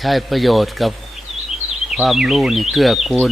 ใช้ประโยชน์กับความรู้นี่เกื้อกูล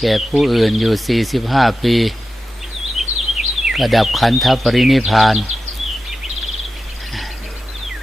แก่ผู้อื่นอยู่ 45 ปีกระดับขันธปรินิพาน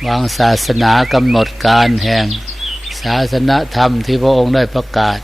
วางศาสนากำหนดการแห่งศาสนธรรมที่พระองค์ได้ประกาศ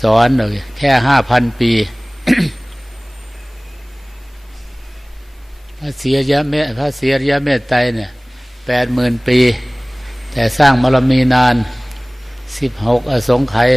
สอนเลยแค่ห้าพันปีพระเสียยะเมพระเสียยะเมตไตเนี่ยแปดหมื่นปี แต่สร้างบารมีนานสิบหกอสงไขย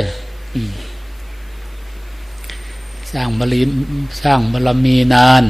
สร้างบารมีสร้างบารมีนาน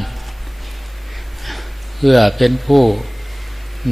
เพื่อเป็นผู้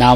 นำ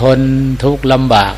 ทนทุกข์ลำบาก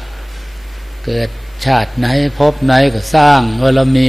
เกิดชาติไหนพบไหนก็สร้างบารมี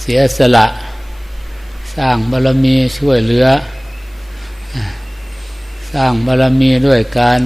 เสียสละ สร้างบารมีช่วยเหลือ สร้างบารมีด้วยการ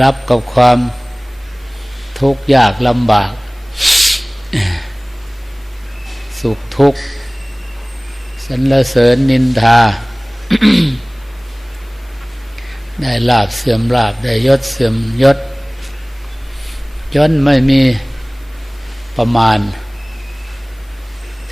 รับกับความทุกข์ยากลำบาก สุขทุกข์สรรเสริญนินทา ได้ลาบเสื่อมลาบได้ยศเสื่อมยศจนไม่มีประมาณ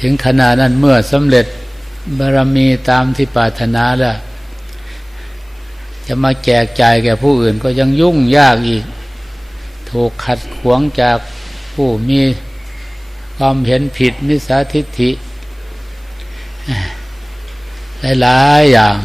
ถึงขนาดนั้นเมื่อสำเร็จ บารมีตามที่ปรารถนาล้วจะมาแจกจ่ายแก่ผู้อื่นก็ยังยุ่งยากอีก ถูกขัดขวางจากผู้มีความเห็นผิดมิจฉาทิฏฐิหลายๆอย่าง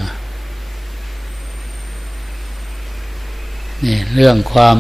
นี่เรื่องความ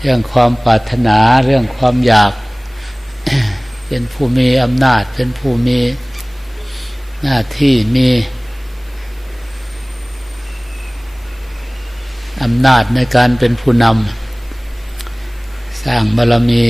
เรื่องความปรารถนาเรื่องความอยาก เป็นผู้มีอำนาจเป็นผู้มี หน้าที่มีอำนาจในการเป็นผู้นำสร้างบารมี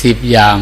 สิบอย่าง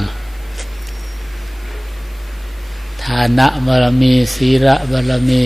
ฐานะบารมีศีระบารมี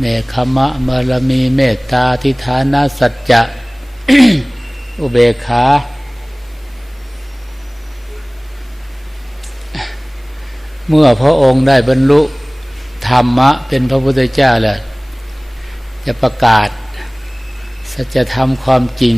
เนคขมะบารมีเมตตาทิฐานะสัจจะ อุเบกขา เมื่อพระองค์ได้บรรลุธรรมะเป็นพระพุทธเจ้าแล้วจะประกาศ สัจธรรมความจริง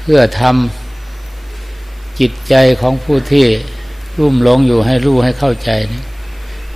เพื่อทำจิตใจของผู้ที่รุ่มหลงอยู่ให้รู้ให้เข้าใจนี่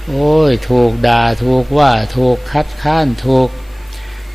โอ้ยถูกด่าถูกว่าถูกคัดค้านถูก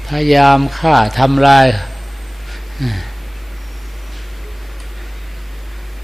พยายามฆ่าทำลาย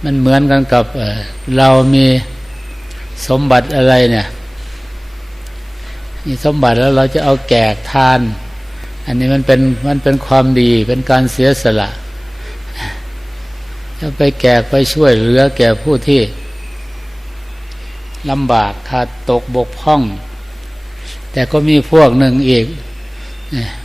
มันเหมือนกันกับเเรามี สมบัติอะไรเนี่ยมีสมบัติแล้วเราจะเอาแกกทาน อันนี้มันเป็นมันเป็นความดีเป็นการเสียสละจะไปแกกไปช่วยเหลือแก่ผู้ที่ลำบากขาดตกบกพร่อง แต่ก็มีพวกหนึ่งอีก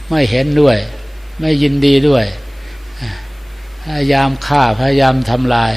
ไม่เห็นด้วย ไม่ยินดีด้วย พยายามฆ่าพยายามทำลาย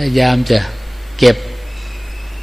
พยายามจะเก็บ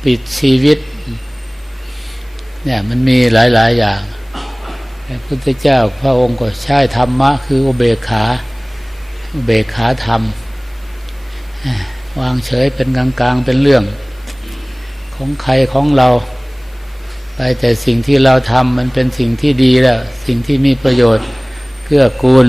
ปิดชีวิต เนี่ยมันมีหลาย ๆ อย่างพระพุทธเจ้าพระองค์ก็ใช้ธรรมะ คืออุเบกขาอุเบกขาธรรม วางเฉยเป็นกลางๆเป็นเรื่อง ของใครของเรา ไปแต่สิ่งที่เราทำมันเป็นสิ่งที่ดีแล้ว สิ่งที่มีประโยชน์เกื้อกูล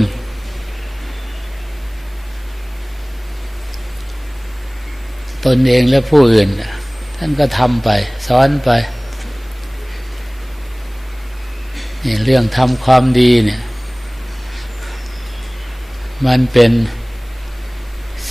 ตนเองและผู้อื่น ท่านก็ทำไป สอนไปนี่เรื่องทำความดีเนี่ย มันเป็น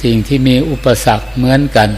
สิ่งที่มีอุปสรรคเหมือนกัน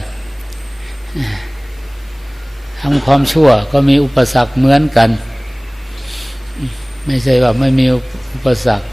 ทำความชั่วก็มีอุปสรรคเหมือนกัน ไม่ใช่ว่าไม่มีอุปสรรค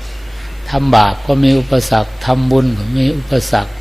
ทำบาปก็มีอุปสรรคทำบุญก็มีอุปสรรค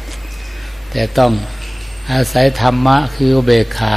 แต่ต้อง อาศัยธรรมะคืออุเบกขา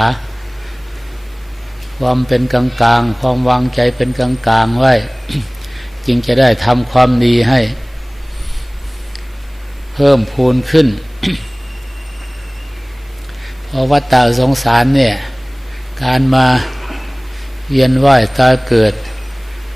ความเป็นกลางกลางความวางใจเป็นกลางกลางไว้ จึงจะได้ทำความดีให้ เพิ่มพูนขึ้น เพราะวัฏฏะสงสารเนี่ย การมาเวียนว่ายตาเกิด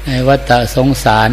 ในวัฏฏะสงสาร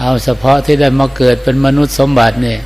เอาเฉพาะที่ได้มาเกิดเป็นมนุษย์สมบัติเนี่ย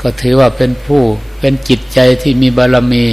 ก็ถือว่าเป็นผู้เป็นจิตใจที่มีบารมี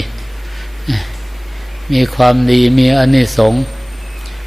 มีความดีมีอนิสงส์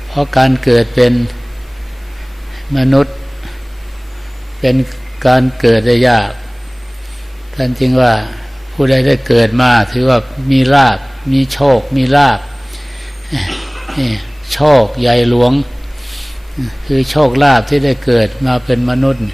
เพราะการเกิดเป็นมนุษย์ เป็นการเกิดได้ยาก ท่านจึงว่าผู้ใดได้เกิดมา ถือว่ามีลาบมีโชค มีลาบนี่โชคใหญ่หลวง คือโชคลาภที่ได้เกิดมาเป็นมนุษย์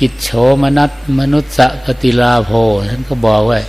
กิจโฉมนัตมนุษย์สปฏิลาโภท่านก็บอกไว้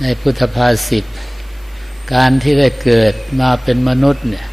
ในพุทธภาษิตการที่ได้เกิดมาเป็นมนุษย์เนี่ย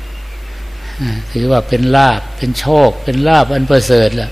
ถือว่าเป็นลาบเป็นโชค เป็นลาบอันประเสริฐแล้ว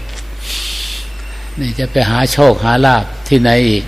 นี่จะไปหาโชคหาลาบที่ไหนอีก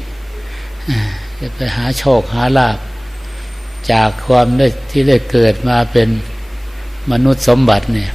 จะไปหาโชคหาลาบ จากความได้ที่ได้เกิดมาเป็นมนุษย์สมบัติเนี่ย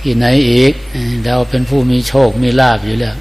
ที่ไหนอีก เราเป็นผู้มีโชคมีลาบอยู่แล้ว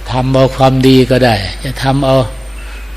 จะทำเอาความดีก็ได้ จะทำเอา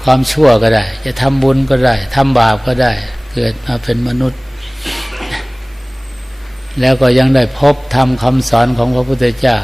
ความชั่วก็ได้ จะทำบุญก็ได้ทำบาปก็ได้ เกิดมาเป็นมนุษย์ แล้วก็ยังได้พบทำคำสอนของพระพุทธเจ้า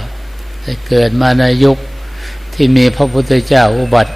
ได้เกิดมาในยุคที่มีพระพุทธเจ้าอุบัติ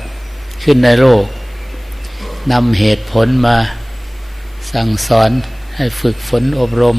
ขึ้นในโลกนำเหตุผลมาสั่งสอนให้ฝึกฝนอบรม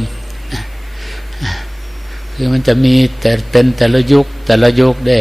คือมันจะมีแต่เป็นแต่ละยุคแต่ละยุคได้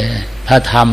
ระธรรม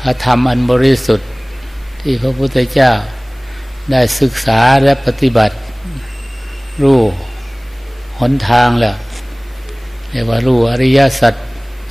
พระธรรมอันบริสุทธิ์ที่พระพุทธเจ้าได้ศึกษาและปฏิบัติ รู้หนทางแล้วเรียกว่ารู้อริยสัจ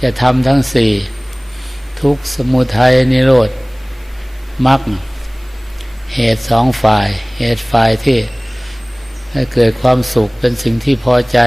จะทำทั้งสี่ ทุกสมุทัยนิโรธมรรคเหตุสองฝ่าย เหตุฝ่ายที่ให้เกิดความสุขเป็นสิ่งที่พอใจ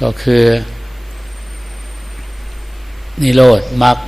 ก็คือ นิโรธมรรค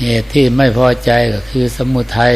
เหตุที่ไม่พอใจก็คือสมุทัย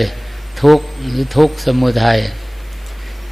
ทุกข์หรือทุกข์สมุทัย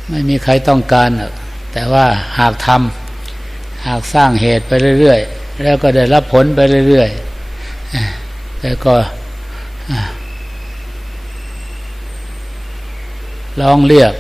ไม่มีใครต้องการแต่ว่าหากทำหากสร้างเหตุไปเรื่อยๆ แล้วก็ได้รับผลไปเรื่อยๆแล้วก็ลองเรียก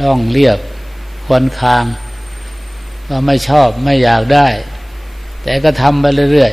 ลองเรียกควรคาง ว่าไม่ชอบไม่อยากได้ แต่ก็ทำไปเรื่อย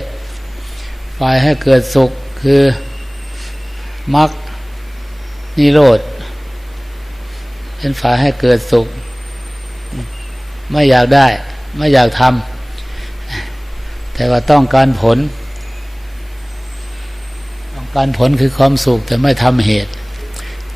ๆฝ่ายให้เกิดสุขคือมรรคนิโรธเป็นฝ่ายให้เกิดสุข ไม่อยากได้ ไม่อยากทำแต่ว่าต้องการผล ต้องการผลคือความสุข แต่ไม่ทำเหตุ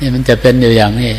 นี่มันจะเป็นอยู่อย่างนี้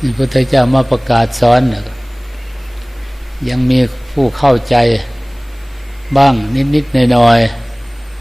นี่พุทธเจ้ามาประกาศสอนยังมีผู้เข้าใจ บ้างนิดๆหน่อย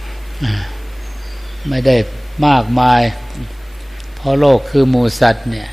ๆไม่ได้มากมาย เพราะโลกคือหมูสัตว์เนี่ย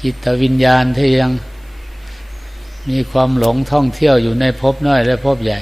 จิตวิญญาณที่ยังมีความหลงท่องเที่ยวอยู่ในภพน้อยและภพใหญ่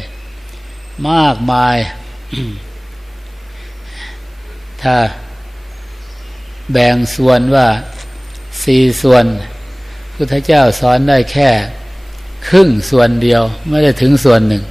มากมาย ถ้าแบ่งส่วนว่าสี่ส่วนพุทธเจ้าสอนได้แค่ ครึ่งส่วนเดียว ไม่ได้ถึงส่วนหนึ่ง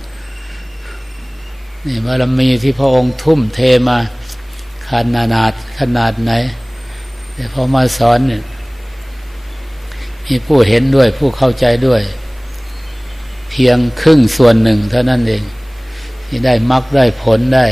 นี่บารมีที่พระองค์ทุ่มเทมาขนาดขนาดไหน แต่พอมาสอนเนี่ยมีผู้เห็นด้วยผู้เข้าใจด้วย เพียงครึ่งส่วนหนึ่งเท่านั้นเอง ที่ได้มรรคได้ผลได้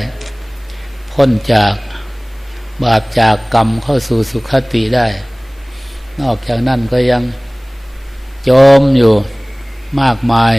พ้นจากบาปจากกรรมเข้าสู่สุขติได้ นอกจากนั้นก็ยังจมอยู่มากมาย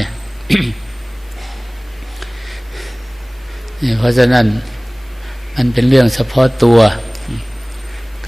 เพราะฉะนั้นมันเป็นเรื่องเฉพาะตัว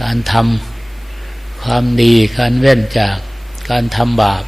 การทำความดีการเว้นจากการทำบาป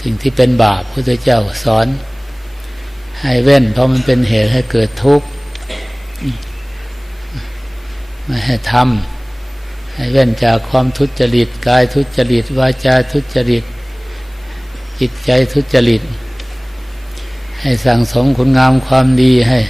สิ่งที่เป็นบาปพระเจ้าสอน ให้เว้น เพราะมันเป็นเหตุให้เกิดทุกข์ไม่ให้ทำให้เว้นจากความทุจริตกายทุจริตวาจาทุจริตจิตใจทุจริต ให้สั่งสมคุณงามความดีให้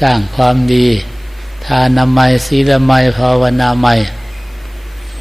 สร้างความดี ทานามัยศีลไมัยภาวนาไมัย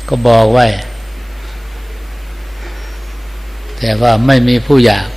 ก็บอกไว้ แต่ว่าไม่มีผู้อยาก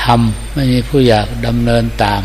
ทำไม่มีผู้อยากดำเนินตาม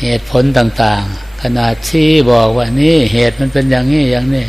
เหตุผลต่าง ๆ ขนาดชี้บอกว่านี่เหตุมันเป็นอย่างนี้อย่างนี้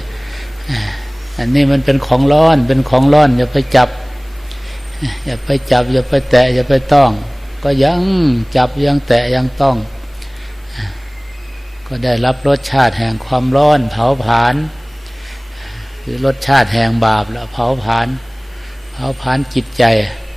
อันนี้มันเป็นของร้อนเป็นของร้อนอย่าไปจับ อย่าไปจับ อย่าไปแตะ อย่าไปต้อง ก็ยังจับยังแตะยังต้อง ก็ได้รับรสชาติแห่งความร้อนเผาผลาญคือรสชาติแห่งบาปแล้วเผาผลาญเผาผลาญจิตใจ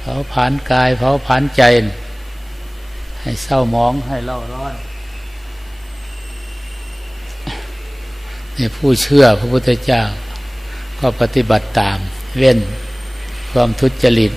เผาผลาญกาย เผาผลาญใจ ให้เศร้าหมองให้เล่าร้อนนี่ผู้เชื่อพระพุทธเจ้า ก็ปฏิบัติตาม เว้นความทุจริต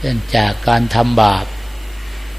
เว้นจากการทำบาป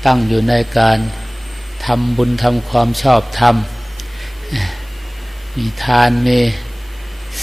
ตั้งอยู่ในการทำบุญทำความชอบธรรมมีทานมี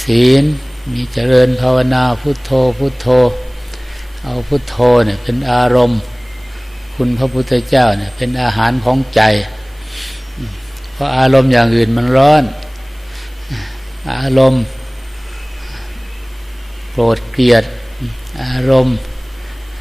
ศีล มีเจริญภาวนาพุทโธพุทโธ เอาพุทโธเนี่ยเป็นอารมณ์ คุณพระพุทธเจ้าเนี่ยเป็นอาหารของใจ เพราะอารมณ์อย่างอื่นมันร้อน อารมณ์โกรธเกลียด อารมณ์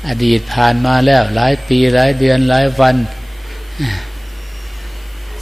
อดีตผ่านมาแล้วหลายปีหลายเดือนหลายวัน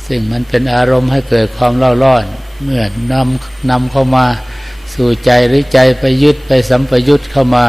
ซึ่งมันเป็นอารมณ์ให้เกิดความเล่าร้อน เมื่อนำนำเข้ามาสู่ใจหรือใจไปยึดไปสัมปยุตเข้ามา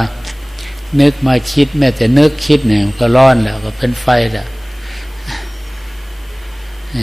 นึกมาคิดแม้แต่นึกคิดเนี่ยก็ร้อนแล้วก็เป็นไฟแล้ว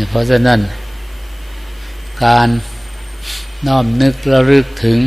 เพราะฉะนั้น การน้อมนึกระลึกถึง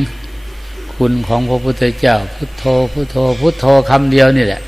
คุณของพระพุทธเจ้า พุทโธพุทโธพุทโธคำเดียวนี่แหละ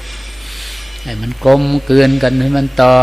ให้มันกลมเกลือนกันให้มันต่อ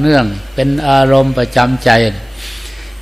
เนื่องเป็นอารมณ์ประจำใจ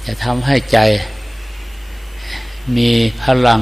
จะทำให้ใจ มีพลัง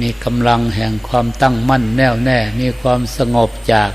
มีกำลังแห่งความตั้งมั่นแน่วแน่ มีความสงบจาก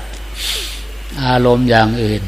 อารมณ์อย่างอื่น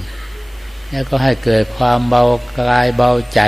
แล้วก็ให้เกิดความเบากายเบาใจ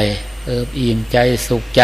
เอิบอิ่มใจสุขใจ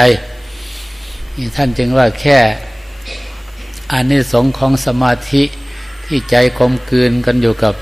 นี่ท่านจึงว่าแค่อานิสงส์ของสมาธิที่ใจกลมกลืนกันอยู่กับ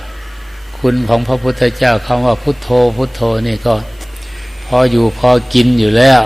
คุณของพระพุทธเจ้าคำว่าพุทโธพุทโธนี่ก็ พออยู่พอกินอยู่แล้ว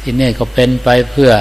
ที่นี่ก็เป็นไปเพื่อ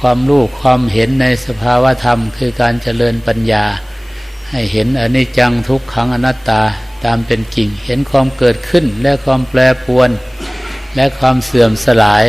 ความรู้ความเห็นในสภาวะธรรม คือการเจริญปัญญา ให้เห็นอนิจจังทุกขังอนัตตาตามเป็นจริง เห็นความเกิดขึ้นและความแปรปวน และความเสื่อมสลาย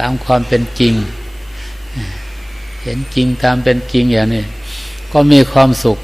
ตามความเป็นจริง เห็นจริงตามเป็นจริงอย่างนี้ก็มีความสุข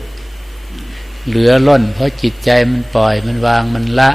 เหลือล้น เพราะจิตใจมันปล่อยมันวางมันละ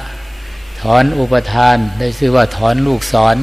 ถอนอุปทานได้ชื่อว่าถอนลูกศร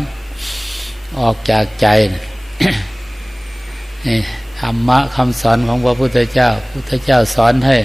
ออกจากใจนี่ธรรมะคำสอนของพระพุทธเจ้า พุทธเจ้าสอนให้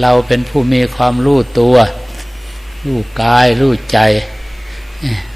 เราเป็นผู้มีความรู้ตัวรู้กายรู้ใจ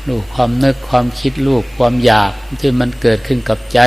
รู้ความนึกความคิดรู้ความอยากที่มันเกิดขึ้นกับใจ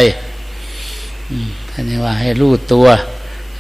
อันนี้ว่าให้รู้ตัว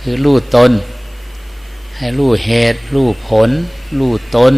คือรู้ตน ให้รู้เหตุ รู้ผล รู้ตน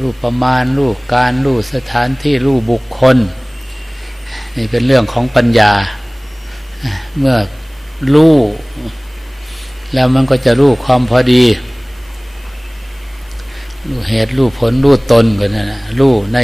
รู้ประมาณ รู้การ รู้สถานที่ รู้บุคคล นี่เป็นเรื่องของปัญญา เมื่อรู้แล้วมันก็จะรู้ความพอดี รู้เหตุ รู้ผล รู้ตนกันนะรู้ใน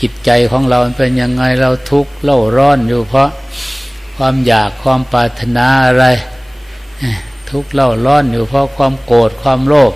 จิตใจของเราเป็นยังไงเราทุกข์เล่าร้อนอยู่เพราะความอยากความปรารถนาอะไร ทุกข์เล่าร้อนอยู่เพราะความโกรธความโลภ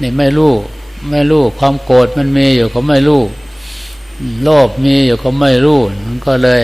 นี่ไม่รู้ไม่รู้ความโกรธมันมีอยู่ก็ไม่รู้โลภมีอยู่ก็ไม่รู้มันก็เลย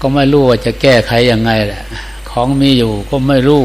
ก็ไม่รู้ว่าจะแก้ไขยังไงแหละของมีอยู่ก็ไม่รู้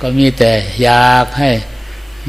ก็มีแต่อยากให้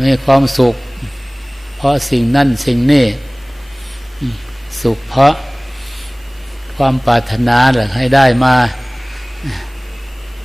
มีความสุข เพราะสิ่งนั่นสิ่งนี้สุขเพราะความปรารถนาหรือให้ได้มา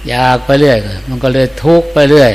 อยากไปเรื่อย มันก็เลยทุกข์ไปเรื่อย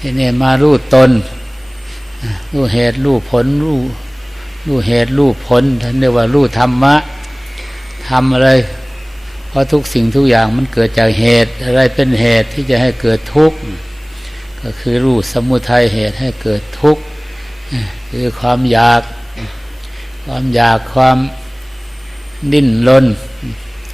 ทีนี้มารู้ตนรู้เหตุรู้ผลรู้รู้เหตุรู้ผลท่านเรียกว่ารู้ธรรมะทำอะไร เพราะทุกสิ่งทุกอย่างมันเกิดจากเหตุ อะไรเป็นเหตุที่จะให้เกิดทุกข์ก็คือรู้สมุทัยเหตุให้เกิดทุกข์คือความอยาก ความอยากความดิ้นรน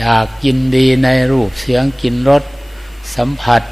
อยากกินดีในรูปเสียงกินรสสัมผัส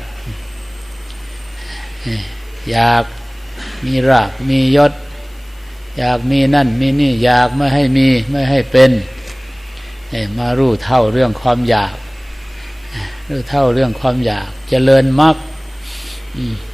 อยากมีรากมียศ อยากมีนั่นมีนี่ อยากไม่ให้มีไม่ให้เป็นมารู้เท่าเรื่องความอยากรู้เท่าเรื่องความอยากจเจริญมรรค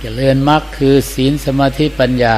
เจริญมรรคคือศีลสมาธิปัญญา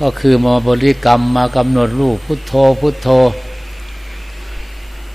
ก็คือมาบริกรรมมากำหนดรูปพุทโธพุทโธ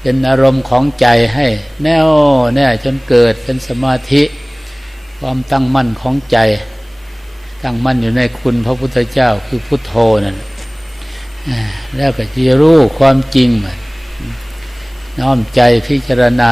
เป็นอารมณ์ของใจให้แน่วแน่จนเกิดเป็นสมาธิ ความตั้งมั่นของใจ ตั้งมั่นอยู่ในคุณพระพุทธเจ้าคือพุทโธนั่นแล้วก็จะรู้ความจริงมันน้อมใจพิจารณา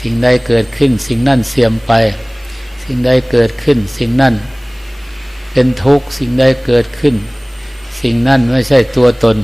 สิ่งใดเกิดขึ้น สิ่งนั้นเสื่อมไป สิ่งใดเกิดขึ้น สิ่งนั้นเป็นทุกข์สิ่งใดเกิดขึ้น สิ่งนั้นไม่ใช่ตัวตน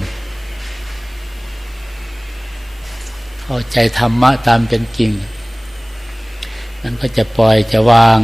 เข้าใจธรรมะตามเป็นจริง มันก็จะปล่อยจะวาง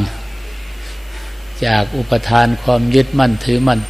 จากอุปทานความยึดมั่นถือมั่น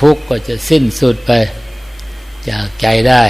ทุกข์ก็จะสิ้นสุดไป จากใจได้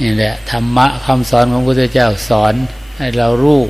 นี่แหละธรรมะคำสอนของพระพุทธเจ้าสอน ให้เรารู้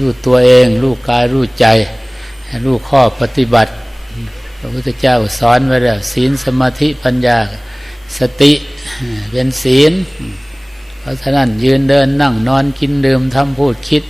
รู้ตัวเองรู้กายรู้ใจให้รู้ข้อปฏิบัติ พระพุทธเจ้าสอนไว้แล้วศีลสมาธิปัญญา สติเป็นศีล เพราะฉะนั้นยืนเดินนั่งนอนกินดื่มทำพูดคิด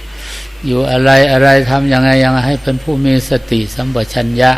อยู่อะไรอะไรทำยังไงยังไงให้เป็นผู้มีสติสัมปชัญญะ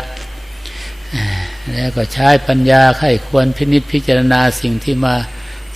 แล้วก็ใช้ปัญญาไข้ควรพินิจพิจารณาสิ่งที่มา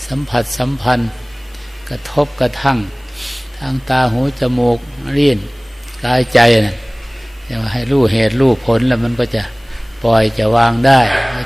สัมผัสสัมพันธ์ กระทบกระทั่ง ทางตาหูจมูกลิ้นกายใจนะจะให้รู้เหตุรู้ผลแล้วมันก็จะปล่อยจะวางได้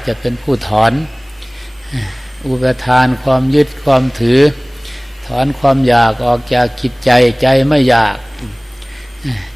จะเป็นผู้ถอน อุปทานความยึดความถือ ถอนความอยากออกจากจิตใจใจไม่อยาก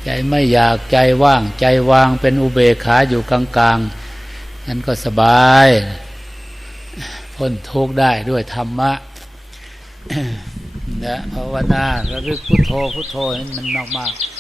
ใจไม่อยากใจว่าง ใจวางเป็นอุเบกขาอยู่กลางๆนั้นก็สบายพ้นทุกข์ได้ด้วยธรรมะนะภาวนาระลึกพุทโธพุทโธให้มันมากๆ